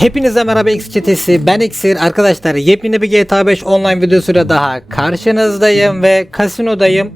Hepinize merhaba X çetesi. Ben X'ir arkadaşlar yepyeni bir GTA 5 online videosuyla daha karşınızdayım ve kasinodayım.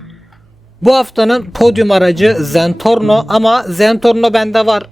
Bu haftanın podyum aracı Zentorno ama Zentorno bende var.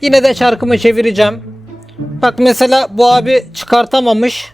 Yine de çarkımı çevireceğim. Bak mesela bu abi çıkartamamış.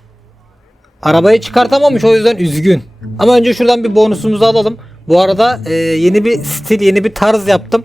Arabayı çıkartamamış o yüzden üzgün. Ama önce şuradan bir bonusumuzu alalım. Bu arada e, yeni bir stil yeni bir tarz yaptım.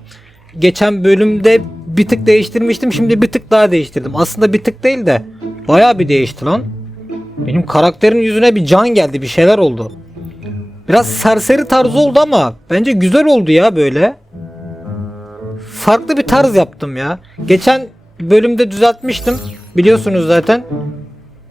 Geçen bölümde bir tık değiştirmiştim. Şimdi bir tık daha değiştirdim. Aslında bir tık değil de bayağı bir değişti lan. Benim karakterin yüzüne bir can geldi. Bir şeyler oldu. Biraz serseri tarzı oldu ama bence güzel oldu ya böyle. Farklı bir tarz yaptım ya. Geçen bölümde düzeltmiştim. Biliyorsunuz zaten.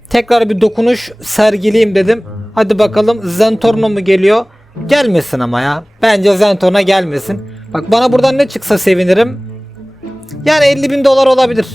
Tekrar bir dokunuş sergileyim dedim. Hadi bakalım Zentorno mu geliyor? Gelmesin ama ya. Bence Zentorno gelmesin. Bak bana buradan ne çıksa sevinirim. Yani 50 bin dolar olabilir.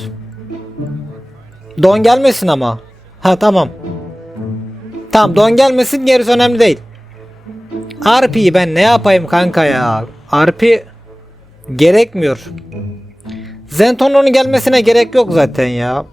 Don gelmesin ama. Ha tamam. Tamam don gelmesin gerisi önemli değil. RP'yi ben ne yapayım kanka ya. RP gerekmiyor. Zentorno'nun gelmesine gerek yok zaten ya.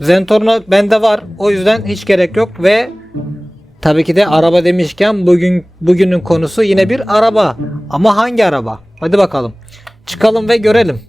Zentorno bende var. O yüzden hiç gerek yok ve tabii ki de araba demişken bugün bugünün konusu yine bir araba. Ama hangi araba? Hadi bakalım. Çıkalım ve görelim.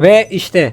Ve işte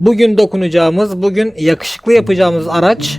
bugün dokunacağımız, bugün yakışıklı yapacağımız araç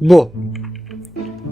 bu.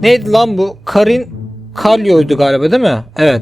Neydi lan bu? Karin Kalyo'ydu galiba değil mi? Evet.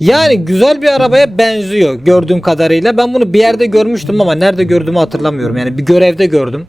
Yani güzel bir arabaya benziyor gördüğüm kadarıyla. Ben bunu bir yerde görmüştüm ama nerede gördüğümü hatırlamıyorum. Yani bir görevde gördüm.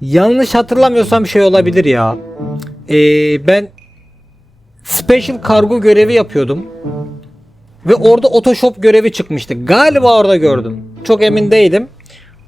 Yanlış hatırlamıyorsam şey olabilir ya. Ee, ben Special Kargo görevi yapıyordum. Ve orada Otoshop görevi çıkmıştı. Galiba orada gördüm. Çok emin değilim.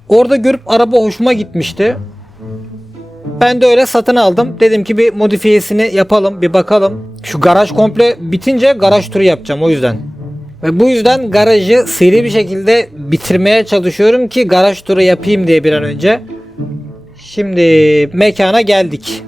Orada görüp araba hoşuma gitmişti. Ben de öyle satın aldım. Dedim ki bir modifiyesini yapalım, bir bakalım. Şu garaj komple bitince garaj turu yapacağım o yüzden. Ve bu yüzden garajı seri bir şekilde bitirmeye çalışıyorum ki garaj turu yapayım diye bir an önce. Şimdi mekana geldik.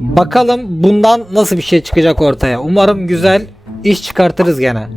Bakalım bundan nasıl bir şey çıkacak ortaya. Umarım güzel iş çıkartırız gene.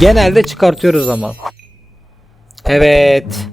Genelde çıkartıyoruz ama. Evet.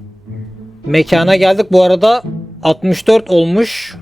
Mekana geldik. Bu arada 64 olmuş.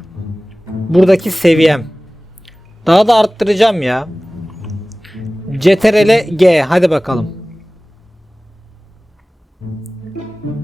Buradaki seviyem. Daha da arttıracağım ya. CTRL G. Hadi bakalım.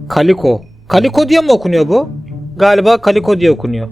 Kaliko. Kaliko diye mi okunuyor bu? Galiba Kaliko diye okunuyor.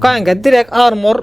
Kanka direkt armor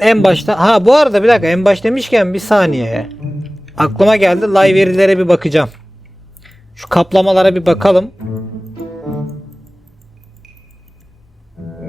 en başta ha bu arada bir dakika en baş demişken bir saniye. Aklıma geldi live verilere bir bakacağım. Şu kaplamalara bir bakalım.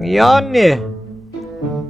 Yani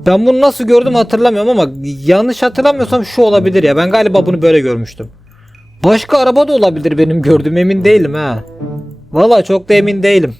ben bunu nasıl gördüm hatırlamıyorum ama yanlış hatırlamıyorsam şu olabilir ya. Ben galiba bunu böyle görmüştüm. Başka araba da olabilir benim gördüğüm emin değilim ha. Valla çok da emin değilim.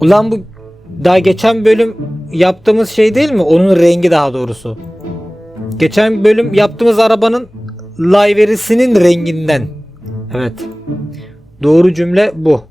Ulan bu daha geçen bölüm yaptığımız şey değil mi? Onun rengi daha doğrusu. Geçen bölüm yaptığımız arabanın livery'sinin renginden. Evet. Doğru cümle bu.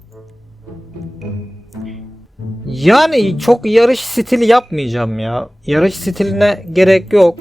Yani çok yarış stili yapmayacağım ya. Yarış stiline gerek yok.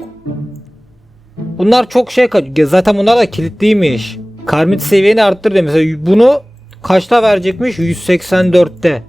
Bunlar çok şey zaten bunlar da kilitliymiş. Karmit seviyeni arttır diyor. Mesela bunu kaçta verecekmiş? 184'te.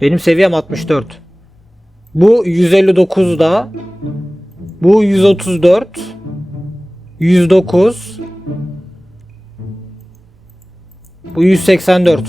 Benim seviyem 64. Bu 159'da. Bu 134. 109. Bu 184.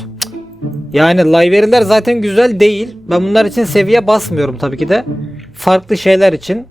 Yani library'ler zaten güzel değil. Ben bunlar için seviye basmıyorum tabii ki de. Farklı şeyler için.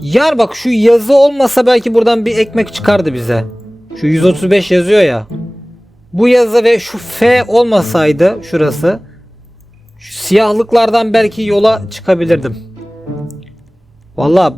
Yar bak şu yazı olmasa belki buradan bir ekmek çıkardı bize. Şu 135 yazıyor ya. Bu yazı ve şu F olmasaydı şurası şu siyahlıklardan belki yola çıkabilirdim. Valla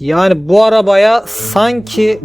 yani bu arabaya sanki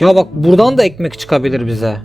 ya bak buradan da ekmek çıkabilir bize.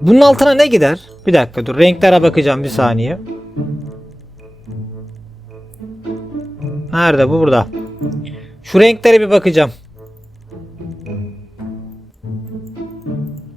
Bunun altına ne gider? Bir dakika dur renklere bakacağım bir saniye. Nerede bu burada? Şu renklere bir bakacağım.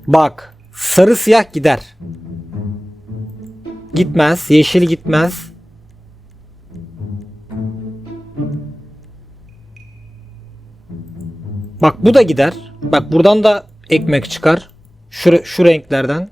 Bak sarı siyah gider. Gitmez. Yeşil gitmez. Bak bu da gider. Bak buradan da ekmek çıkar. Şu, şu renklerden.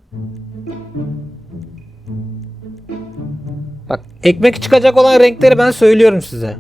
Bak ekmek çıkacak olan renkleri ben söylüyorum size.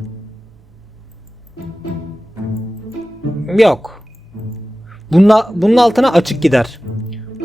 Yok. Bunun, bunun altına açık gider.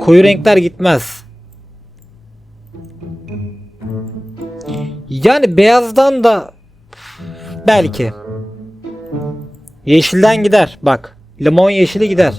Koyu renkler gitmez. Yani beyazdan da belki. Yeşilden gider. Bak. Limon yeşili gider.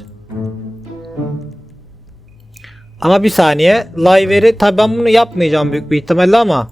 Ama bir saniye. Live'leri tabi ben bunu yapmayacağım büyük bir ihtimalle ama.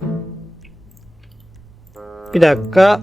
Bir dakika.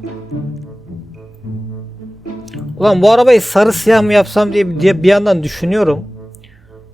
Ulan bu arabayı sarı siyah mı yapsam diye, diye bir yandan düşünüyorum.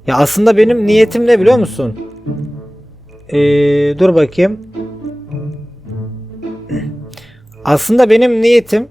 Ya aslında benim niyetim ne biliyor musun? Ee, dur bakayım. Aslında benim niyetim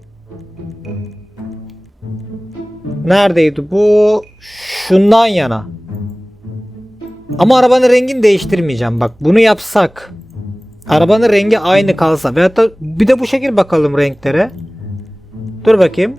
Neredeydi bu? Şundan yana. Ama arabanın rengini değiştirmeyeceğim. Bak bunu yapsak. Arabanın rengi aynı kalsa. Veyahut da bir de bu şekil bakalım renklere. Dur bakayım.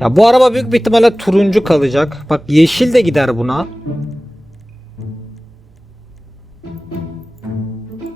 Ya bu araba büyük bir ihtimalle turuncu kalacak. Bak yeşil de gider buna.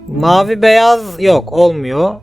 Mavi beyaz yok olmuyor.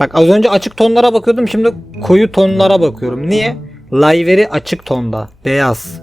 Bak az önce açık tonlara bakıyordum şimdi koyu tonlara bakıyorum. Niye? Live'leri açık tonda. Beyaz.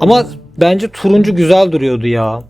Ama bence turuncu güzel duruyordu ya.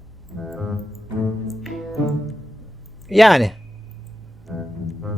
Yani.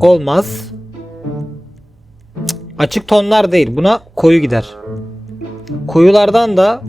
Olmaz. Açık tonlar değil. Buna koyu gider. Koyulardan da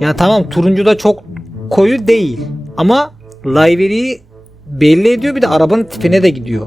ya tamam turuncu da çok koyu değil. Ama livery'i belli ediyor bir de arabanın tipine de gidiyor.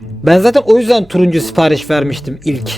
Ben zaten o yüzden turuncu sipariş vermiştim ilk.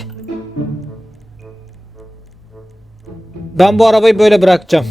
Ben bu arabayı böyle bırakacağım.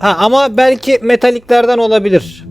Ha ama belki metaliklerden olabilir.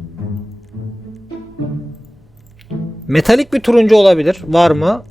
Metalik bir turuncu olabilir. Var mı?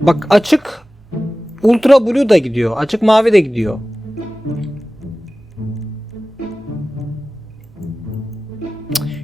Bak açık ultra blue da gidiyor. Açık mavi de gidiyor.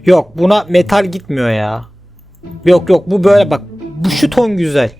Yok buna metal gitmiyor ya. Yok yok bu böyle bak. Bu şu ton güzel.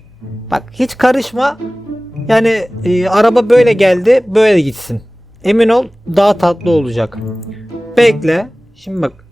Bak hiç karışma. Yani e, araba böyle geldi böyle gitsin. Emin ol daha tatlı olacak. Bekle. Şimdi bak.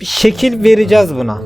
Bir şekil vereceğiz buna.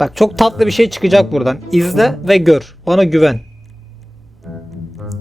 Bak çok tatlı bir şey çıkacak buradan. İzle ve gör. Bana güven.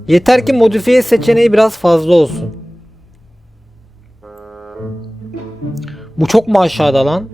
Yeter ki modifiye seçeneği biraz fazla olsun. Bu çok mu aşağıda lan?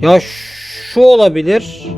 Ya şu olabilir.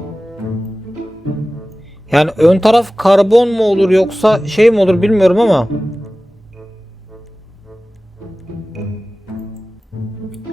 Yani ön taraf karbon mu olur yoksa şey mi olur bilmiyorum ama.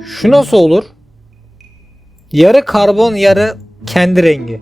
Şu nasıl olur? Yarı karbon yarı kendi rengi.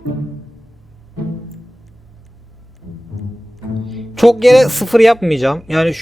Çok yere sıfır yapmayacağım. Yani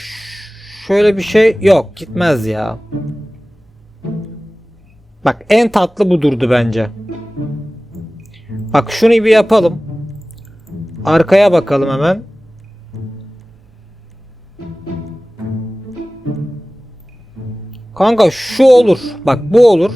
şöyle bir şey yok. Gitmez ya. Bak en tatlı bu durdu bence. Bak şunu bir yapalım. Arkaya bakalım hemen. Kanka şu olur. Bak bu olur.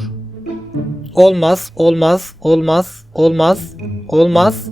Olmaz, olmaz, olmaz, olmaz, olmaz.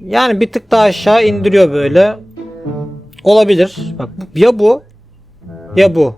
Yani bir tık daha aşağı indiriyor böyle. Olabilir. Bak ya bu ya bu.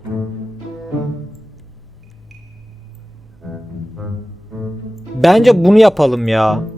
Bence bunu yapalım ya.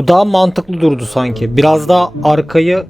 Bu daha mantıklı durdu sanki. Biraz daha arkayı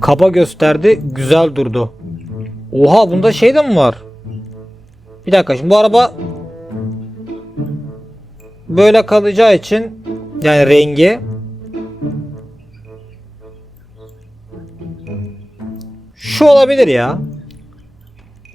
kaba gösterdi. Güzel durdu. Oha bunda şey de mi var? Bir dakika şimdi bu araba böyle kalacağı için yani rengi şu olabilir ya.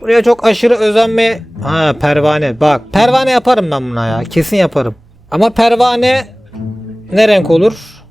Buraya çok aşırı özenme ha pervane bak pervane yaparım ben buna ya kesin yaparım. Ama pervane ne renk olur?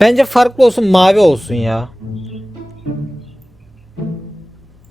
Bence farklı olsun mavi olsun ya.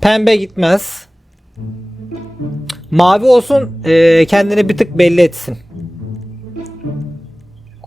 Pembe gitmez. Mavi olsun eee, kendini bir tık belli etsin.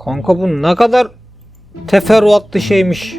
Kanka bu ne kadar teferruatlı şeymiş.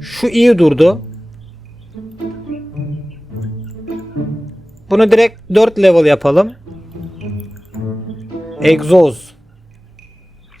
Şu iyi durdu. Bunu direkt 4 level yapalım. Egzoz.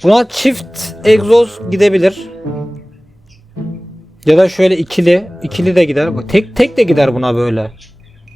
Buna çift egzoz gidebilir. Ya da şöyle ikili. ikili de gider. Tek tek de gider buna böyle.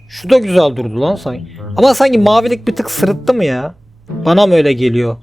Şu da güzel durdu lan sanki. Ama sanki mavilik bir tık sırıttı mı ya? Bana mı öyle geliyor?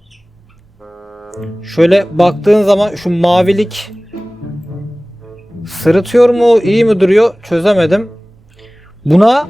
Şöyle baktığın zaman şu mavilik sırıtıyor mu? iyi mi duruyor? Çözemedim. Buna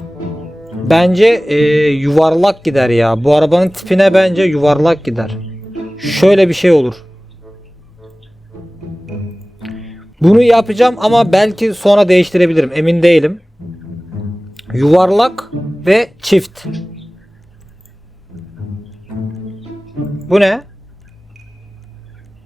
bence e, yuvarlak gider ya. Bu arabanın tipine bence yuvarlak gider. Şöyle bir şey olur. Bunu yapacağım ama belki sonra değiştirebilirim. Emin değilim. Yuvarlak ve çift. Bu ne?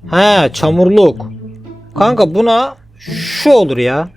Ha çamurluk. Kanka buna şu olur ya.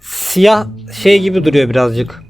Siyah şey gibi duruyor birazcık.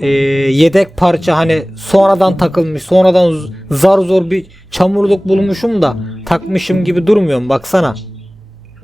Ee, yedek parça hani sonradan takılmış sonradan zar zor bir çamurluk bulmuşum da takmışım gibi durmuyorum baksana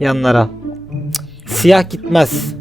yanlara. Siyah gitmez.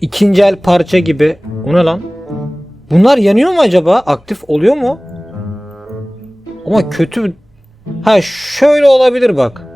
İkinci el parça gibi. O ne lan? Bunlar yanıyor mu acaba? Aktif oluyor mu? Ama kötü. Ha şöyle olabilir bak.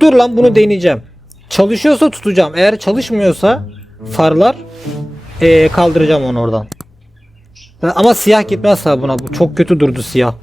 Dur lan bunu deneyeceğim. Çalışıyorsa tutacağım. Eğer çalışmıyorsa farlar ee, kaldıracağım onu oradan. Ama siyah gitmez ha buna. Bu çok kötü durdu siyah.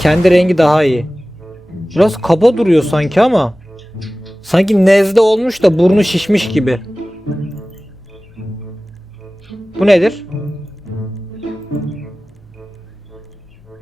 Kendi rengi daha iyi. Biraz kaba duruyor sanki ama. Sanki nezle olmuş da burnu şişmiş gibi. Bu nedir?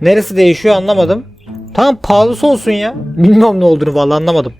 Neresi değişiyor anlamadım. Tamam pahalısı olsun ya. Bilmiyorum ne olduğunu vallahi anlamadım.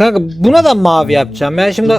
Kanka buna da mavi yapacağım. Ben şimdi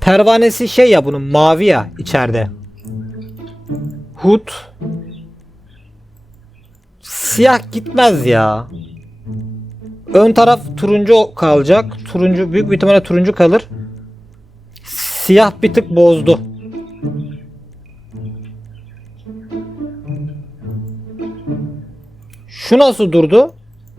pervanesi şey ya bunun mavi ya içeride. Hut siyah gitmez ya. Ön taraf turuncu kalacak. Turuncu büyük bir ihtimalle turuncu kalır. Siyah bir tık bozdu. Şu nasıl durdu?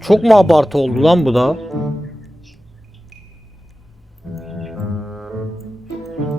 Çok mu abartı oldu lan bu da?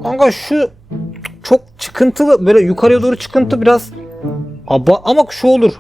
Kanka şu çok çıkıntılı böyle yukarıya doğru çıkıntı biraz Aba ama şu olur.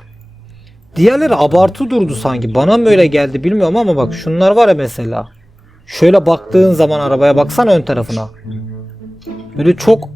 Diğerleri abartı durdu sanki. Bana mı öyle geldi bilmiyorum ama bak şunlar var ya mesela. Şöyle baktığın zaman arabaya baksana ön tarafına. Böyle çok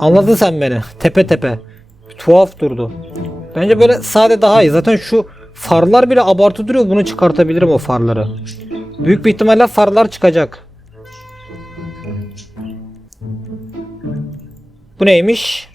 Anladın sen beni. Tepe tepe. Tuhaf durdu. Bence böyle sade daha iyi. Zaten şu farlar bile abartı duruyor. Bunu çıkartabilirim o farları. Büyük bir ihtimalle farlar çıkacak. Bu neymiş?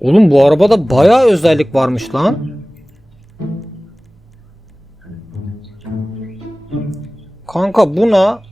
Oğlum bu arabada bayağı özellik varmış lan. Kanka buna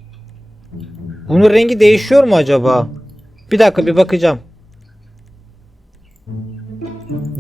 bunun rengi değişiyor mu acaba? Bir dakika bir bakacağım.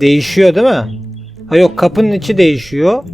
Değişiyor değil mi? Ha yok kapının içi değişiyor.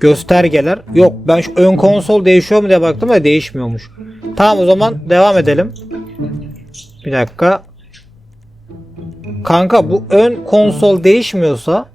Göstergeler. Yok ben şu ön konsol değişiyor mu diye baktım da değişmiyormuş. Tamam o zaman devam edelim. Bir dakika. Kanka bu ön konsol değişmiyorsa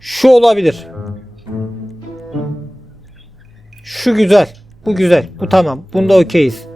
şu olabilir. Şu güzel. Bu güzel. Bu tamam. Bunda okeyiz.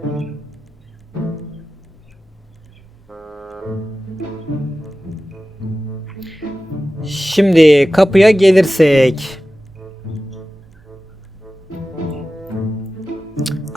Şimdi kapıya gelirsek.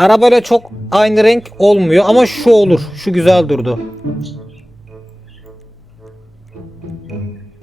Arabayla çok aynı renk olmuyor ama şu olur. Şu güzel durdu.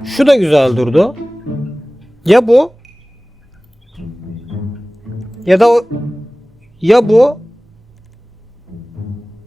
Şu da güzel durdu. Ya bu ya da ya bu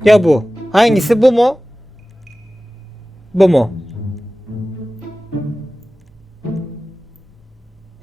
ya bu. Hangisi bu mu? Bu mu?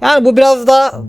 Yani bu biraz daha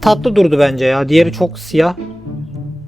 tatlı durdu bence ya. Diğeri çok siyah.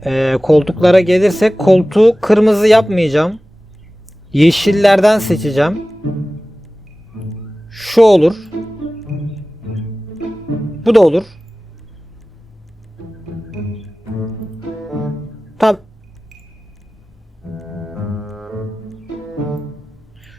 Ee, koltuklara gelirsek koltuğu kırmızı yapmayacağım. Yeşillerden seçeceğim. Şu olur. Bu da olur. Tam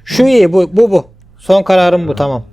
Şu iyi bu bu bu. Son kararım bu tamam.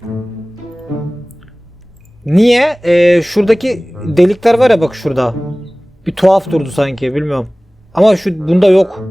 Niye? Ee, şuradaki delikler var ya bak şurada. Bir tuhaf durdu sanki bilmiyorum. Ama şu bunda yok.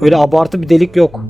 Öyle abartı bir delik yok.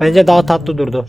Bence daha tatlı durdu.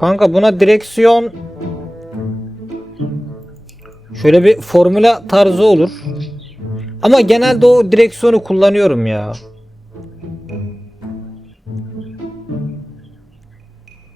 Kanka buna direksiyon şöyle bir formüla tarzı olur. Ama genelde o direksiyonu kullanıyorum ya.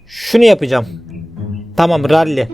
Şunu yapacağım. Tamam rally.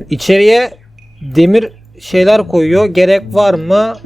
Şimdi içeriye demir şeyler koyuyor. Gerek var mı?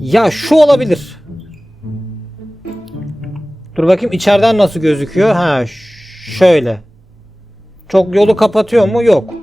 Ya şu olabilir. Dur bakayım içeriden nasıl gözüküyor? Ha şöyle. Çok yolu kapatıyor mu? Yok.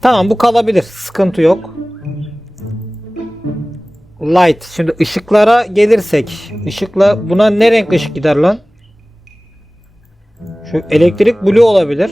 Tamam bu kalabilir. Sıkıntı yok. Light. Şimdi ışıklara gelirsek. Işıkla buna ne renk ışık gider lan? Şu elektrik blue olabilir.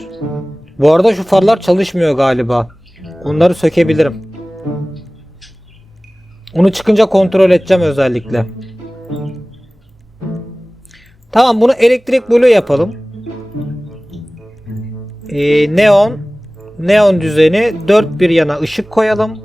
Bu arada şu farlar çalışmıyor galiba. Onları sökebilirim. Onu çıkınca kontrol edeceğim özellikle. Tamam bunu elektrik blue yapalım. Ee, neon neon düzeni dört bir yana ışık koyalım.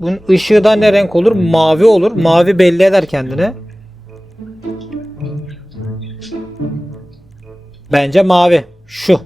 Bunun ışığı da ne renk olur? Mavi olur. Mavi belli eder kendini. Bence mavi. Şu.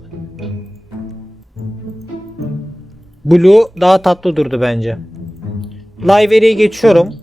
Blue daha tatlı durdu bence. Livery'e geçiyorum.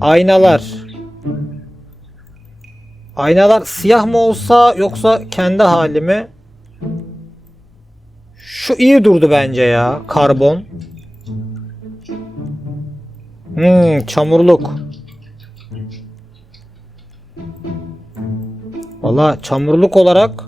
Aynalar. Aynalar siyah mı olsa yoksa kendi hali mi? Şu iyi durdu bence ya. Karbon. Hmm, çamurluk. Valla çamurluk olarak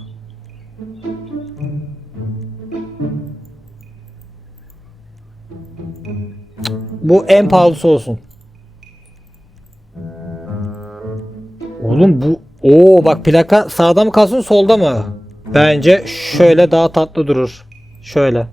bu en pahalısı olsun. Oğlum bu Oo bak plaka sağda mı kalsın solda mı? Bence şöyle daha tatlı durur. Şöyle.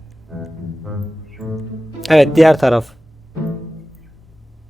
Evet diğer taraf.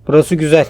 Burası güzel.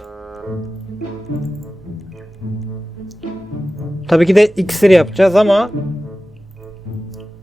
Tabii ki de iksir yapacağız ama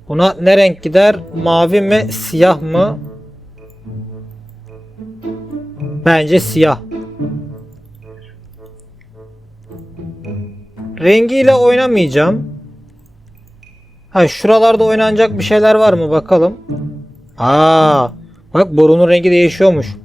buna ne renk gider? Mavi mi, siyah mı? Bence siyah. Rengiyle oynamayacağım. Ha şuralarda oynanacak bir şeyler var mı bakalım. Aa, bak borunun rengi değişiyormuş.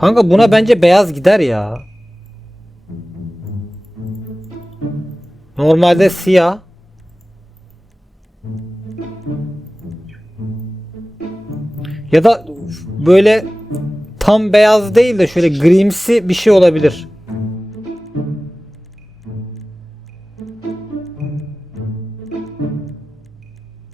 Kanka buna bence beyaz gider ya. Normalde siyah. Ya da böyle tam beyaz değil de şöyle grimsi bir şey olabilir.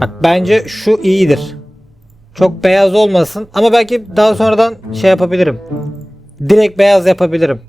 Bak bence şu iyidir. Çok beyaz olmasın ama belki daha sonradan şey yapabilirim. Direkt beyaz yapabilirim.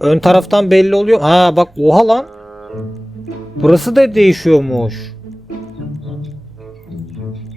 Ön taraftan belli oluyor. Ha bak oha lan. Burası da değişiyormuş.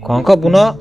Kanka buna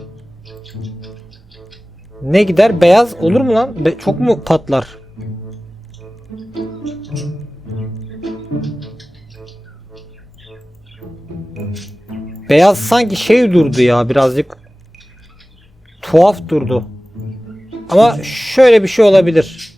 ne gider? Beyaz olur mu lan? Be- çok mu patlar? Beyaz sanki şey durdu ya birazcık tuhaf durdu. Ama şöyle bir şey olabilir.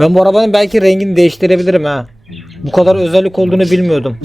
Ben bu arabanın belki rengini değiştirebilirim ha. Bu kadar özellik olduğunu bilmiyordum.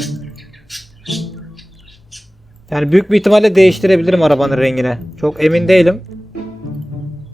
Yani büyük bir ihtimalle değiştirebilirim arabanın rengini. Çok emin değilim.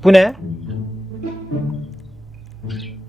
Bu ne?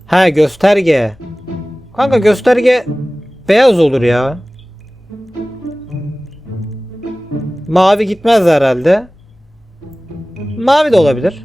Ha gösterge. Kanka gösterge beyaz olur ya. Mavi gitmez herhalde. Mavi de olabilir.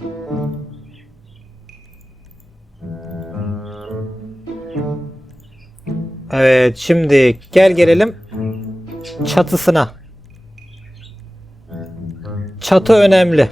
Evet şimdi gel gelelim çatısına. Çatı önemli.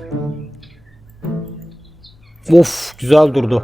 Of güzel durdu.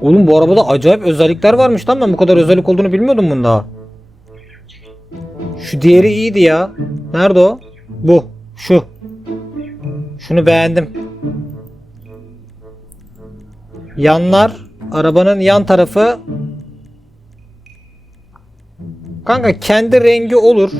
Oğlum bu arabada acayip özellikler varmış lan ben bu kadar özellik olduğunu bilmiyordum bunda. Şu diğeri iyiydi ya. Nerede o? Bu. Şu. Şunu beğendim. Yanlar, arabanın yan tarafı Kanka kendi rengi olur.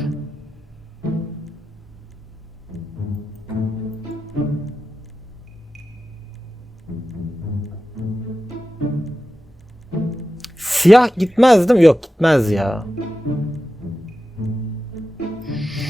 Siyah gitmez değil mi? Yok gitmez ya.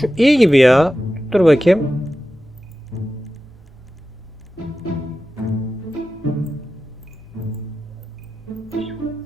Şu iyi gibi ya. Dur bakayım.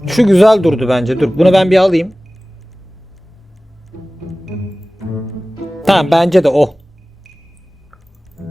Şu güzel durdu bence. Dur bunu ben bir alayım. Tamam bence de o.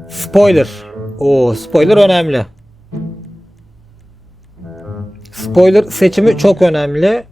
Spoiler. O spoiler önemli. Spoiler seçimi çok önemli.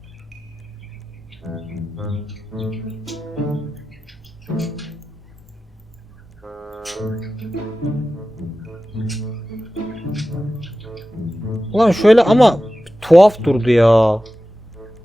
Ulan şöyle ama tuhaf durdu ya.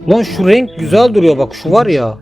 Ulan şu renk güzel duruyor bak şu var ya.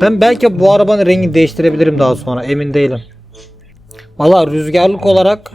Ben belki bu arabanın rengini değiştirebilirim daha sonra emin değilim. Valla rüzgarlık olarak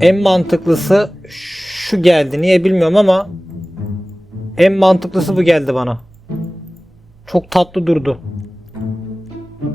en mantıklısı şu geldi. Niye bilmiyorum ama en mantıklısı bu geldi bana. Çok tatlı durdu.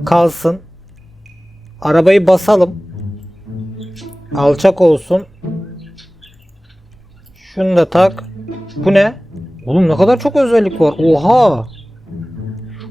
Kalsın. Arabayı basalım. Alçak olsun. Şunu da tak. Bu ne? Oğlum ne kadar çok özellik var. Oha.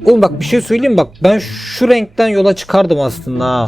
Oğlum bak bir şey söyleyeyim bak ben şu renkten yola çıkardım aslında ha.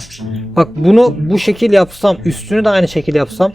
Bak bunu bu şekil yapsam üstünü de aynı şekil yapsam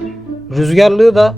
rüzgarlığı da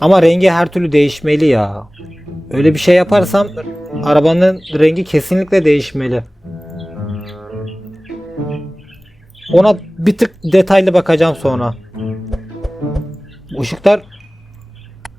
ama rengi her türlü değişmeli ya. Öyle bir şey yaparsam arabanın rengi kesinlikle değişmeli. Ona bir tık detaylı bakacağım sonra. Bu ışıklar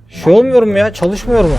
şey olmuyor mu ya? Çalışmıyor mu?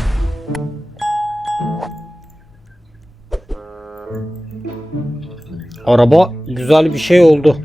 Araba güzel bir şey oldu.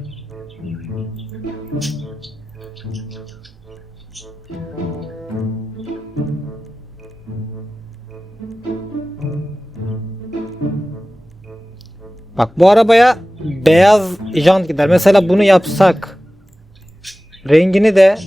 Bak bu arabaya beyaz jant gider. Mesela bunu yapsak rengini de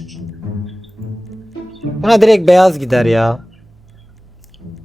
buna direkt beyaz gider ya.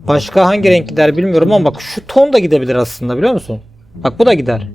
Başka hangi renk gider bilmiyorum ama bak şu ton da gidebilir aslında biliyor musun? Bak bu da gider.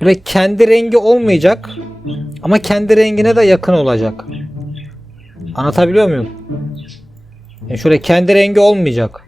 Böyle kendi rengi olmayacak ama kendi rengine de yakın olacak. Anlatabiliyor muyum? Yani şöyle kendi rengi olmayacak.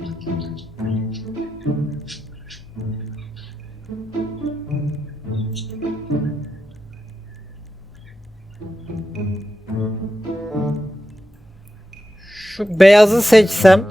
Şu beyazı seçsem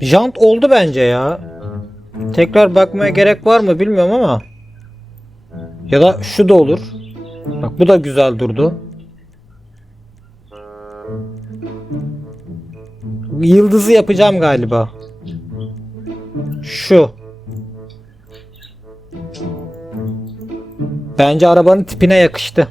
Jant oldu bence ya. Tekrar bakmaya gerek var mı bilmiyorum ama. Ya da şu da olur. Bak bu da güzel durdu. Yıldızı yapacağım galiba. Şu. Bence arabanın tipine yakıştı.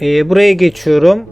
Ee, buraya geçiyorum.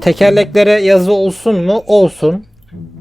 Tekerleklere yazı olsun mu? Olsun.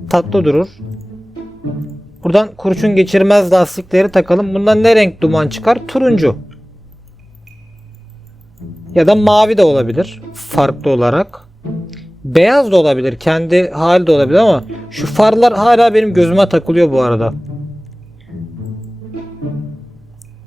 Tatlı durur. Buradan kurşun geçirmez lastikleri takalım. Bundan ne renk duman çıkar? Turuncu. Ya da mavi de olabilir. Farklı olarak. Beyaz da olabilir. Kendi hali de olabilir ama şu farlar hala benim gözüme takılıyor bu arada.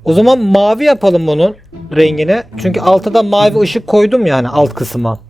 O zaman mavi yapalım bunun rengini. Çünkü altta mavi ışık koydum yani alt kısma.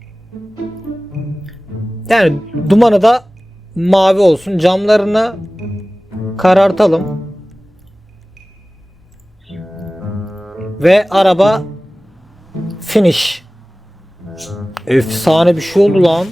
Yani dumanı da mavi olsun. Camlarını karartalım. Ve araba finish. Efsane bir şey oldu lan.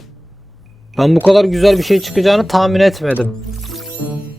Ben bu kadar güzel bir şey çıkacağını tahmin etmedim.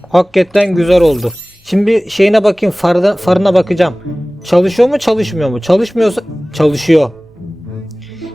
Hakikaten güzel oldu. Şimdi şeyine bakayım farına, farına bakacağım. Çalışıyor mu çalışmıyor mu? Çalışmıyorsa çalışıyor.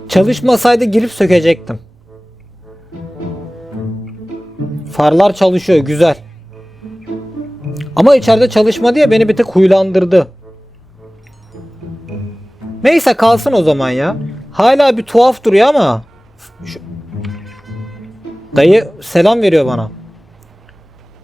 Çalışmasaydı girip sökecektim. Farlar çalışıyor güzel. Ama içeride çalışma diye beni bir tık huylandırdı. Neyse kalsın o zaman ya. Hala bir tuhaf duruyor ama. Dayı selam veriyor bana.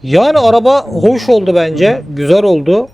Yani araba hoş oldu bence. Güzel oldu.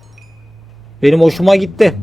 Benim hoşuma gitti.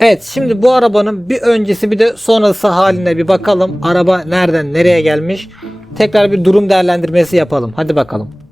Evet şimdi bu arabanın bir öncesi bir de sonrası haline bir bakalım. Araba nereden nereye gelmiş. Tekrar bir durum değerlendirmesi yapalım. Hadi bakalım.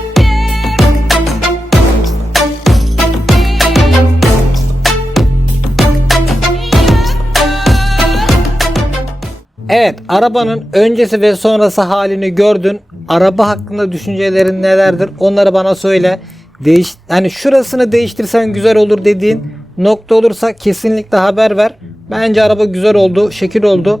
Evet arabanın öncesi ve sonrası halini gördün. Araba hakkında düşüncelerin nelerdir? Onları bana söyle. Değiş hani şurasını değiştirsen güzel olur dediğin nokta olursa kesinlikle haber ver. Bence araba güzel oldu, şekil oldu.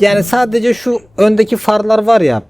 Yani sadece şu öndeki farlar var ya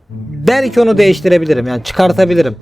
belki onu değiştirebilirim yani çıkartabilirim.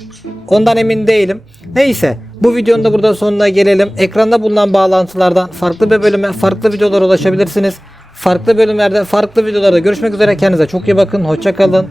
Ondan emin değilim. Neyse bu videonun da burada sonuna gelelim. Ekranda bulunan bağlantılardan farklı bir bölüme farklı videolara ulaşabilirsiniz. Farklı bölümlerde farklı videolarda görüşmek üzere. Kendinize çok iyi bakın. Hoşça kalın.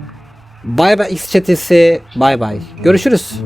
Bay bay X çetesi. Bay bay. Görüşürüz.